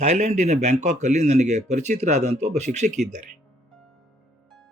ಥೈಲ್ಯಾಂಡಿನ ಬ್ಯಾಂಕಾಕಲ್ಲಿ ನನಗೆ ಪರಿಚಿತರಾದಂಥ ಒಬ್ಬ ಶಿಕ್ಷಕಿ ಇದ್ದಾರೆ.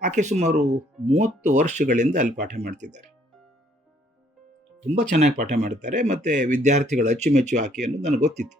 ಆಕೆ ಸುಮಾರು ಮೂವತ್ತು ವರ್ಷಗಳಿಂದ ಅಲ್ಲಿ ಪಾಠ ಮಾಡ್ತಿದ್ದಾರೆ. ತುಂಬ ಚೆನ್ನಾಗಿ ಪಾಠ ಮಾಡ್ತಾರೆ, ಮತ್ತು ವಿದ್ಯಾರ್ಥಿಗಳ ಅಚ್ಚುಮೆಚ್ಚು ಆಕೆ ಅನ್ನೋದು ನನಗೆ ಗೊತ್ತಿತ್ತು.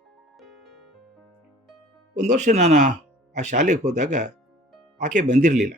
ಒಂದು ವರ್ಷ ನಾನು ಆ ಶಾಲೆಗೆ ಹೋದಾಗ ಆಕೆ ಬಂದಿರಲಿಲ್ಲ.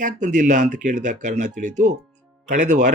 ಯಾಕೆ ಬಂದಿಲ್ಲ ಅಂತ ಕೇಳಿದ ಕಾರಣ ತಿಳಿತು ಕಳೆದ ವಾರ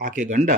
ಆಕೆ ಗಂಡ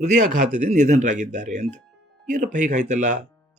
ಹೃದಯಾಘಾತದಿಂದ ನಿಧನರಾಗಿದ್ದಾರೆ ಅಂತ. ಏನಪ್ಪ ಹೀಗಾಯ್ತಲ್ಲ?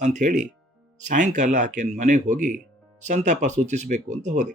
ಅಂಥೇಳಿ ಸಾಯಂಕಾಲ ಆಕೆ ಮನೆಗೆ ಹೋಗಿ ಸಂತಾಪ ಸೂಚಿಸಬೇಕು ಅಂತ ಹೋದೆ.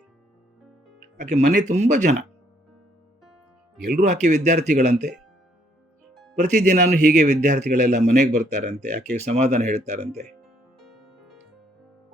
ಆಕೆ ಮನೆ ತುಂಬ ಜನ. ಎಲ್ಲರೂ ಆಕೆ ವಿದ್ಯಾರ್ಥಿಗಳಂತೆ. ಪ್ರತಿದಿನಾನು ಹೀಗೆ ವಿದ್ಯಾರ್ಥಿಗಳೆಲ್ಲ ಮನೆಗೆ ಬರ್ತಾರಂತೆ ಆಕೆ ಸಮಾಧಾನ ಹೇಳ್ತಾರಂತೆ.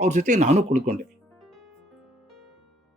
ಅವ್ರ ಜೊತೆಗೆ ನಾನು ಕುಳ್ಕೊಂಡೆ.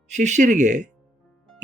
ಶಿಷ್ಯರಿಗೆ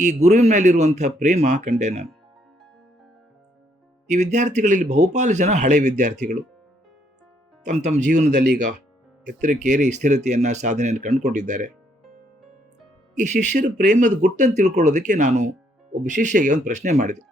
ಈ ಗುರುವಿನ ಮೇಲಿರುವಂಥ ಪ್ರೇಮ ಕಂಡೆ ನಾನು. ಈ ವಿದ್ಯಾರ್ಥಿಗಳಲ್ಲಿ ಬಹುಪಾಲು ಜನ ಹಳೆ ವಿದ್ಯಾರ್ಥಿಗಳು. ತಮ್ಮ ತಮ್ಮ ಜೀವನದಲ್ಲಿ ಈಗ ಎತ್ತರಕ್ಕೇರಿ ಸ್ಥಿರತೆಯನ್ನು ಸಾಧನೆಯನ್ನು ಕಂಡುಕೊಂಡಿದ್ದಾರೆ. ಈ ಶಿಷ್ಯರ ಪ್ರೇಮದ ಗುಟ್ಟನ್ನು ತಿಳ್ಕೊಳ್ಳೋದಕ್ಕೆ ನಾನು ಒಬ್ಬ ಶಿಷ್ಯಗೆ ಒಂದು ಪ್ರಶ್ನೆ ಮಾಡಿದೆ.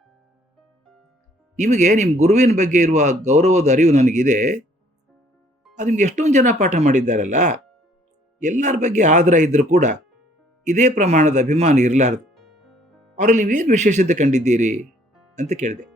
ನಿಮಗೆ ನಿಮ್ಮ ಗುರುವಿನ ಬಗ್ಗೆ ಇರುವ ಗೌರವದ ಅರಿವು ನನಗಿದೆ. ಅದು ನಿಮ್ಗೆ ಎಷ್ಟೊಂದು ಜನ ಪಾಠ ಮಾಡಿದ್ದಾರಲ್ಲ. ಎಲ್ಲರ ಬಗ್ಗೆ ಆದರ ಇದ್ರೂ ಕೂಡ ಇದೇ ಪ್ರಮಾಣದ ಅಭಿಮಾನ ಇರಲಾರದು. ಅವರಲ್ಲಿ ನೀವೇನು ವಿಶೇಷತೆ ಕಂಡಿದ್ದೀರಿ ಅಂತ ಕೇಳಿದೆ.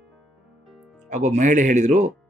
ಆಗ ಮಹಿಳೆ ಹೇಳಿದರು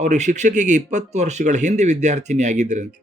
ಅವರು ಶಿಕ್ಷಕಿಗೆ ಇಪ್ಪತ್ತು ವರ್ಷಗಳ ಹಿಂದೆ ವಿದ್ಯಾರ್ಥಿನಿ ಆಗಿದ್ದರಂತೆ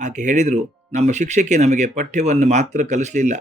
ಆಕೆ ಹೇಳಿದರು, ನಮ್ಮ ಶಿಕ್ಷಕಿ ನಮಗೆ ಪಠ್ಯವನ್ನು ಮಾತ್ರ ಕಲಿಸಲಿಲ್ಲ.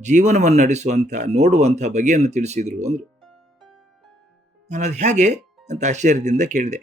ಜೀವನವನ್ನು ನಡೆಸುವಂಥ, ನೋಡುವಂಥ ಬಗೆಯನ್ನು ತಿಳಿಸಿದರು ಅಂದರು. ನಾನು ಅದು ಹೇಗೆ ಅಂತ ಆಶ್ಚರ್ಯದಿಂದ ಕೇಳಿದೆ.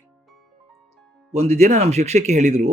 ಒಂದು ದಿನ ನಮ್ಮ ಶಿಕ್ಷಕಿ ಹೇಳಿದರು,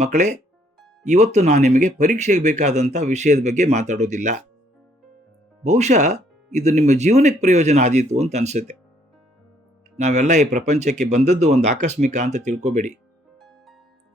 ಮಕ್ಕಳೇ, ಇವತ್ತು ನಾನು ನಿಮಗೆ ಪರೀಕ್ಷೆಗೆ ಬೇಕಾದಂಥ ವಿಷಯದ ಬಗ್ಗೆ ಮಾತಾಡೋದಿಲ್ಲ. ಬಹುಶಃ ಇದು ನಿಮ್ಮ ಜೀವನಕ್ಕೆ ಪ್ರಯೋಜನ ಆದೀತು ಅಂತ ಅನಿಸುತ್ತೆ. ನಾವೆಲ್ಲ ಈ ಪ್ರಪಂಚಕ್ಕೆ ಬಂದದ್ದು ಒಂದು ಆಕಸ್ಮಿಕ ಅಂತ ತಿಳ್ಕೊಬೇಡಿ.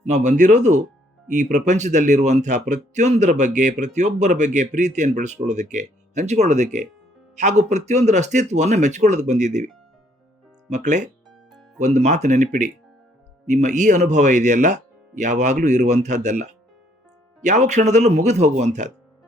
ನಾವು ಬಂದಿರೋದು ಈ ಪ್ರಪಂಚದಲ್ಲಿರುವಂತಹ ಪ್ರತಿಯೊಂದರ ಬಗ್ಗೆ, ಪ್ರತಿಯೊಬ್ಬರ ಬಗ್ಗೆ ಪ್ರೀತಿಯನ್ನು ಬೆಳೆಸ್ಕೊಳ್ಳೋದಕ್ಕೆ, ಹಂಚಿಕೊಳ್ಳೋದಕ್ಕೆ ಹಾಗೂ ಪ್ರತಿಯೊಂದರ ಅಸ್ತಿತ್ವವನ್ನು ಮೆಚ್ಕೊಳ್ಳೋದಕ್ಕೆ ಬಂದಿದ್ದೀವಿ. ಮಕ್ಕಳೇ, ಒಂದು ಮಾತು ನೆನಪಿಡಿ. ನಿಮ್ಮ ಈ ಅನುಭವ ಇದೆಯಲ್ಲ? ಯಾವಾಗಲೂ ಇರುವಂಥದ್ದಲ್ಲ ಯಾವ ಕ್ಷಣದಲ್ಲೂ ಮುಗಿದು ಹೋಗುವಂಥದ್ದು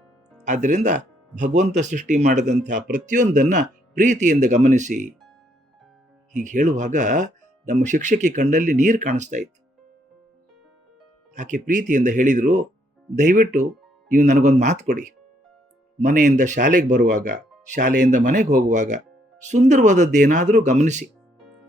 ಆದ್ದರಿಂದ ಭಗವಂತ ಸೃಷ್ಟಿ ಮಾಡಿದಂಥ ಪ್ರತಿಯೊಂದನ್ನು ಪ್ರೀತಿಯಿಂದ ಗಮನಿಸಿ. ಹೀಗೆ ಹೇಳುವಾಗ ನಮ್ಮ ಶಿಕ್ಷಕಿ ಕಣ್ಣಲ್ಲಿ ನೀರು ಕಾಣಿಸ್ತಾ ಇತ್ತು. ಆಕೆ ಪ್ರೀತಿಯಿಂದ ಹೇಳಿದರು, ದಯವಿಟ್ಟು ನೀವು ನನಗೊಂದು ಮಾತು ಕೊಡಿ. ಮನೆಯಿಂದ ಶಾಲೆಗೆ ಬರುವಾಗ, ಶಾಲೆಯಿಂದ ಮನೆಗೆ ಹೋಗುವಾಗ ಸುಂದರವಾದದ್ದೇನಾದರೂ ಗಮನಿಸಿ.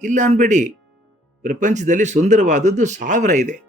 ಇಲ್ಲ ಅನ್ಬೇಡಿ, ಪ್ರಪಂಚದಲ್ಲಿ ಸುಂದರವಾದದ್ದು ಸಾವಿರ ಇದೆ.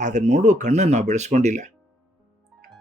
ಆದರೆ ನೋಡುವ ಕಣ್ಣನ್ನು ನಾವು ಬೆಳೆಸ್ಕೊಂಡಿಲ್ಲ.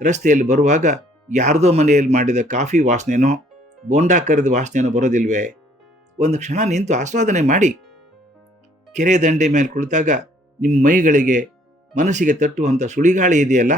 ರಸ್ತೆಯಲ್ಲಿ ಬರುವಾಗ ಯಾರ್ದೋ ಮನೆಯಲ್ಲಿ ಮಾಡಿದ ಕಾಫಿ ವಾಸನೆನೋ, ಬೋಂಡಾ ಕರೆದ ವಾಸನೆನೋ ಬರೋದಿಲ್ವೇ? ಒಂದು ಕ್ಷಣ ನಿಂತು ಆಸ್ವಾದನೆ ಮಾಡಿ ಕೆರೆ ದಂಡೆ ಮೇಲೆ ಕುಳಿತಾಗ ನಿಮ್ಮ ಮೈಗಳಿಗೆ ಮನಸ್ಸಿಗೆ ತಟ್ಟುವಂಥ ಸುಳಿಗಾಳಿ ಇದೆಯಲ್ಲ?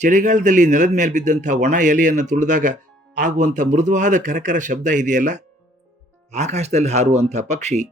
ಚಳಿಗಾಲದಲ್ಲಿ ನೆಲದ ಮೇಲೆ ಬಿದ್ದಂಥ ಒಣ ಎಲೆಯನ್ನು ತುಳಿದಾಗ ಆಗುವಂಥ ಮೃದುವಾದ ಕರಕರ ಶಬ್ದ ಇದೆಯಲ್ಲ? ಆಕಾಶದಲ್ಲಿ ಹಾರುವಂಥ ಪಕ್ಷಿ,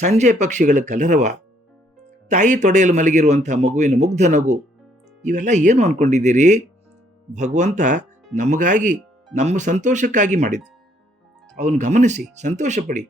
ಸಂಜೆ ಪಕ್ಷಿಗಳ ಕಲರವ, ತಾಯಿ ತೊಡೆಯಲು ಮಲಗಿರುವಂಥ ಮಗುವಿನ ಮುಗ್ಧ ನಗು, ಇವೆಲ್ಲ ಏನು ಅಂದ್ಕೊಂಡಿದ್ದೀರಿ ಭಗವಂತ ನಮಗಾಗಿ, ನಮ್ಮ ಸಂತೋಷಕ್ಕಾಗಿ ಮಾಡಿದ್ದು. ಅವನು ಗಮನಿಸಿ, ಸಂತೋಷಪಡಿ.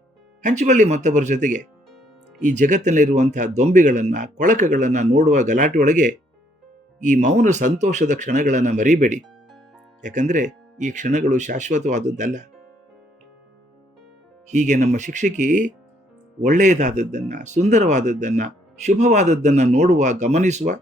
ಹಂಚಿಕೊಳ್ಳಿ ಮತ್ತೊಬ್ಬರ ಜೊತೆಗೆ. ಈ ಜಗತ್ತಿನಲ್ಲಿರುವಂತಹ ದೊಂಬಿಗಳನ್ನು, ಕೊಳಕಗಳನ್ನು ನೋಡುವ ಗಲಾಟೆ ಈ ಮೌನ ಸಂತೋಷದ ಕ್ಷಣಗಳನ್ನು ಮರಿಬೇಡಿ. ಯಾಕಂದರೆ ಈ ಕ್ಷಣಗಳು ಶಾಶ್ವತವಾದದ್ದಲ್ಲ. ಹೀಗೆ ನಮ್ಮ ಶಿಕ್ಷಕಿ ಒಳ್ಳೆಯದಾದದ್ದನ್ನು, ಸುಂದರವಾದದ್ದನ್ನು, ಶುಭವಾದದ್ದನ್ನು ನೋಡುವ, ಗಮನಿಸುವ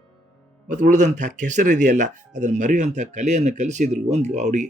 ಮತ್ತು ಉಳಿದಂಥ ಕೆಸರಿದೆಯಲ್ಲ ಅದನ್ನು ಮರೆಯುವಂಥ ಕಲೆಯನ್ನು ಕಲಿಸಿದ್ರು ಒಂದು ಅವಳಿಗೆ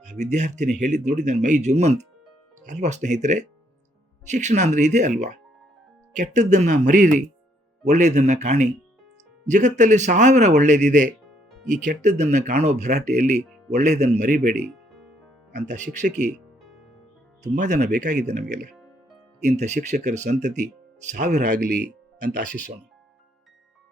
ಆ ವಿದ್ಯಾರ್ಥಿನಿ ಹೇಳಿದ್ದು ನೋಡಿ ನನ್ನ ಮೈ ಜುಮ್ಮಂತು. ಅಲ್ವಾ ಸ್ನೇಹಿತರೆ? ಶಿಕ್ಷಣ ಅಂದರೆ ಇದೇ ಅಲ್ವಾ? ಕೆಟ್ಟದ್ದನ್ನು ಮರೀರಿ, ಒಳ್ಳೆಯದನ್ನು ಕಾಣಿ. ಜಗತ್ತಲ್ಲಿ ಸಾವಿರ ಒಳ್ಳೆಯದಿದೆ ಈ ಕೆಟ್ಟದ್ದನ್ನು ಕಾಣೋ ಭರಾಟೆಯಲ್ಲಿ ಒಳ್ಳೆಯದನ್ನು ಮರಿಬೇಡಿ ಅಂತ ಶಿಕ್ಷಕಿ ತುಂಬ ಜನ ಬೇಕಾಗಿದೆ ನಮಗೆಲ್ಲ. ಇಂಥ ಶಿಕ್ಷಕರ ಸಂತತಿ ಸಾವಿರ ಆಗಲಿ ಅಂತ ಆಶಿಸೋಣ.